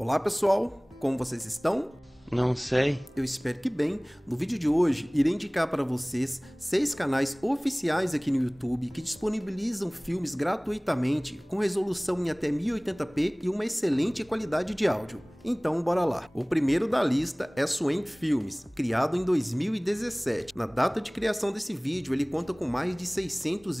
Olá pessoal, como vocês estão? Não sei. Eu espero que bem. No vídeo de hoje, irei indicar para vocês seis canais oficiais aqui no YouTube que disponibilizam filmes gratuitamente com resolução em até 1080p e uma excelente qualidade de áudio. Então, bora lá. O primeiro da lista é Swank Filmes, criado em 2017. Na data de criação desse vídeo, ele conta com mais de 600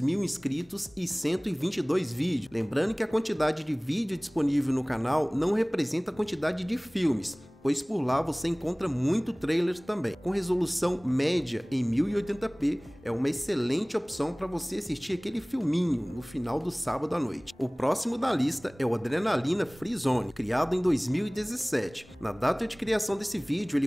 mil inscritos e 122 vídeos. Lembrando que a quantidade de vídeo disponível no canal não representa a quantidade de filmes, pois por lá você encontra muito trailers também. Com resolução média em 1080p, é uma excelente opção para você assistir aquele filminho no final do sábado à noite. O próximo da lista é o Adrenalina Free Zone, criado em 2017. Na data de criação desse vídeo, ele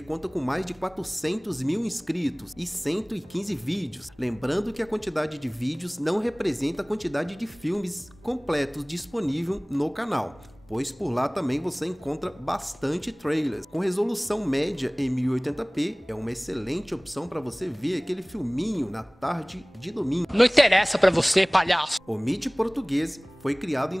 conta com mais de 400 mil inscritos e 115 vídeos. Lembrando que a quantidade de vídeos não representa a quantidade de filmes completos disponível no canal pois por lá também você encontra bastante trailers. Com resolução média em 1080p, é uma excelente opção para você ver aquele filminho na tarde de domingo. Não interessa para você, palhaço! O MIT português foi criado em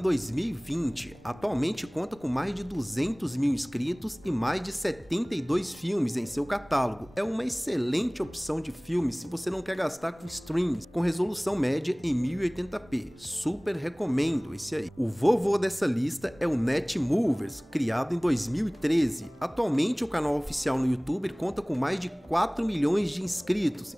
2020. Atualmente conta com mais de 200 mil inscritos e mais de 72 filmes em seu catálogo. É uma excelente opção de filme se você não quer gastar com streams, com resolução média em 1080p. Super recomendo esse aí. O vovô dessa lista é o Netmovers, criado em 2013. Atualmente o canal oficial no YouTube conta com mais de 4 milhões de inscritos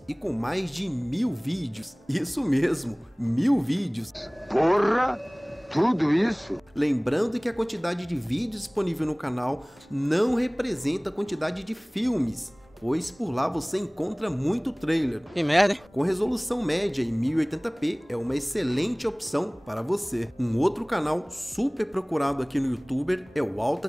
e com mais de mil vídeos. Isso mesmo, mil vídeos. Porra! Tudo isso? Lembrando que a quantidade de vídeos disponível no canal não representa a quantidade de filmes, pois por lá você encontra muito trailer. Que merda, hein? Com resolução média em 1080p é uma excelente opção para você. Um outro canal super procurado aqui no YouTuber é o Alta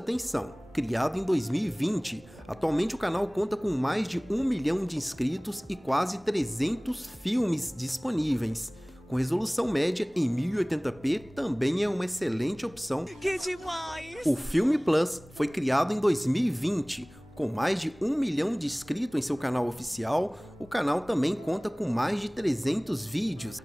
Tensão. Criado em 2020, atualmente o canal conta com mais de 1 milhão de inscritos e quase 300 filmes disponíveis com resolução média em 1080p também é uma excelente opção. Que demais! O Filme Plus foi criado em 2020, com mais de 1 milhão de inscritos em seu canal oficial, o canal também conta com mais de 300 vídeos,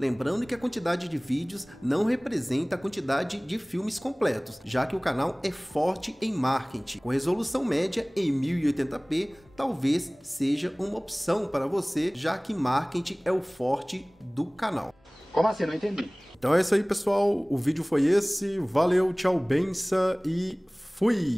lembrando que a quantidade de vídeos não representa a quantidade de filmes completos, já que o canal é forte em marketing. Com resolução média em 1080p, talvez seja uma opção para você, já que marketing é o forte do canal. Como assim? Não entendi. Então é isso aí, pessoal. O vídeo foi esse. Valeu, tchau, benção e fui!